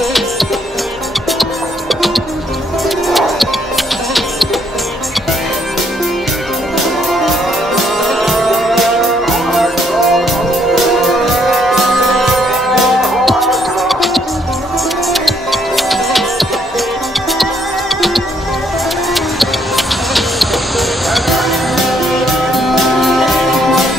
others.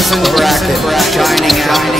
Bones and bracket shining out.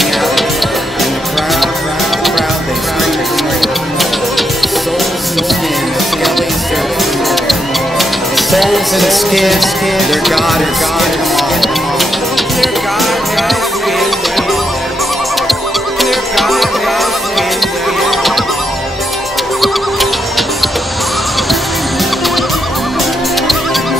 In the crowd, they scream. Souls and skin, the skellies search for more. Souls and skin, their God is skin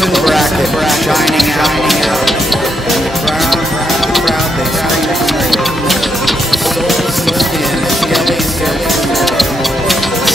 Wilson bracket, bracket shining out. And.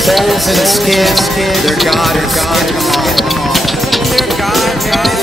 Souls and skin, their God, their God. Their God, God.